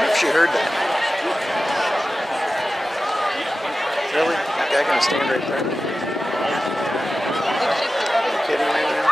if she heard that. Really? That guy gonna stand right there? Kidding me, man?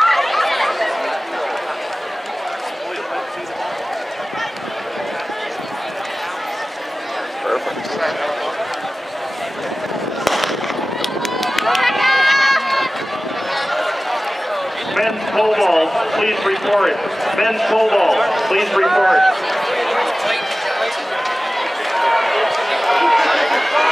Men's pole vault, please report. Men's pole vault, please report.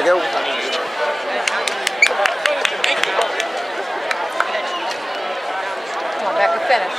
To go. Come on, Becca, finish.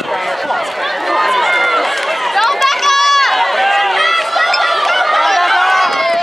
Spranger, come on, Spranger, come on. Go, Becca!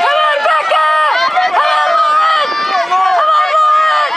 Come on, Becca! Come on, Lauren! Come on, Lauren!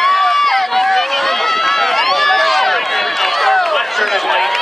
Fletcher to lane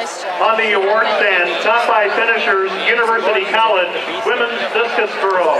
Nice job. On the award stand, top five finishers, University College Women's Discus Throw.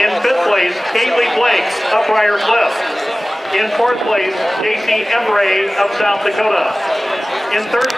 In fifth place, Kaylee Blake of Briar Cliff. In fourth place, Casey Emray of South Dakota. In third